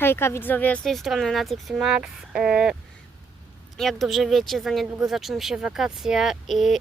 Hejka widzowie, z tej strony Natyx i Max. E, Jak dobrze wiecie, za niedługo zaczną się wakacje i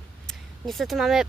niestety mamy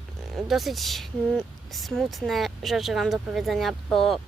dosyć smutne rzeczy Wam do powiedzenia, bo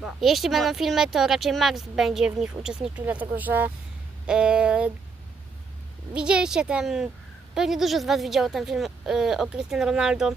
Bo- jeśli bo- będą filmy, to raczej Max będzie w nich uczestniczył, dlatego że e, widzieliście ten, pewnie dużo z Was widziało ten film e, o Cristiano Ronaldo.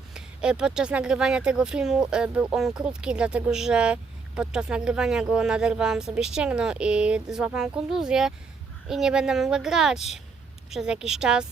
Podczas nagrywania tego filmu był on krótki, dlatego że podczas nagrywania go naderwałam sobie ścięgno i złapałam kontuzję i nie będę mogła grać przez jakiś czas.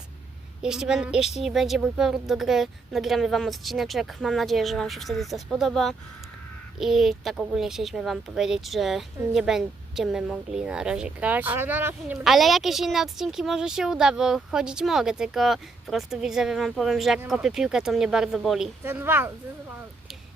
Jeśli, Mhm. ben, jeśli będzie mój powrót do gry, nagramy Wam odcineczek. Mam nadzieję, że Wam się wtedy to spodoba. I tak ogólnie chcieliśmy Wam powiedzieć, że nie będziemy mogli na razie grać. Ale na razie nie. Ale jakieś inne odcinki może się uda, bo chodzić mogę, tylko po prostu widzowie Wam powiem, że jak kopię piłkę, to mnie bardzo boli. Ten wal, ten wal.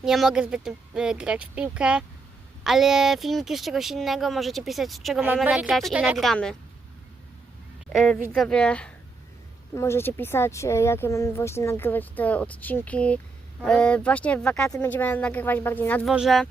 Nie mogę zbyt y, grać w piłkę, ale filmiki z czegoś innego możecie pisać, z czego mamy będziecie nagrać i jak- nagramy. Y, Widzowie, możecie pisać, y, jakie mamy właśnie nagrywać te odcinki. No. Y, Właśnie w wakacje będziemy nagrywać bardziej na dworze.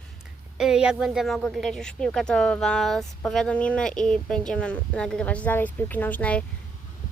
Jak będę mogła grać już w piłkę, to Was powiadomimy i będziemy nagrywać dalej z piłki nożnej.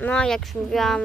No, a jak już mówiłam,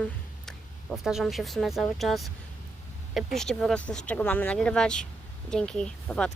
powtarzam się w sumie cały czas. Piszcie po prostu, z czego mamy nagrywać. Dzięki, powodzenia.